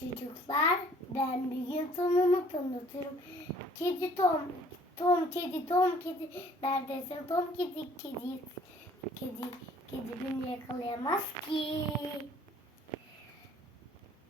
çocuklar. Ben bugün Tom'umu tanıtıyorum. Kedi Tom. Tom kedi, Tom kedi. Neredesin Tom kedi, kedi. Kedi, kedi beni yakalayamaz ki.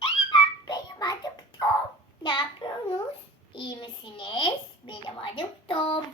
Merhaba, benim adım Tom. Ne yapıyorsunuz? İyi misiniz? Benim adım Tom.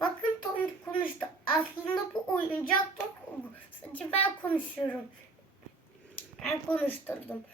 Bakın Tom konuştu. Aslında bu oyuncak Tom. Sadece ben konuşuyorum. Ben konuşturdum.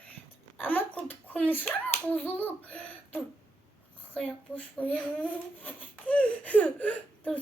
Ama ko- konuşuyor ama bozulur. Dur. Yapmış mı ya? Dur.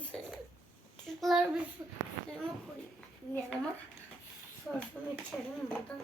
Çocuklar bir su suyumu koyayım yanıma. Sosunu içerim buradan.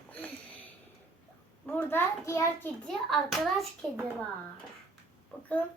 Burada diğer kedi, arkadaş kedi var. Bakın.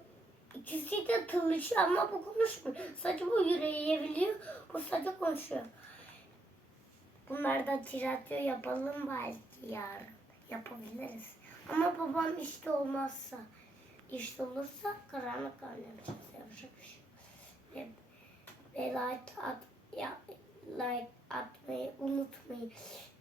İkisi de tırlışıyor ama bu konuşmuyor. Sadece bu yürüyebiliyor. Bu sadece konuşuyor. Bunlardan tiratyo yapalım belki yarın. Yapabiliriz. Ama babam işte olmazsa, işte olursa karanlık oynayacağız. Yapacak bir şey. yok. Ve, ve like, at, ya, like atmayı unutmayın.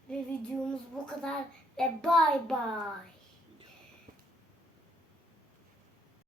Ve videomuz bu kadar. Ve bye bye.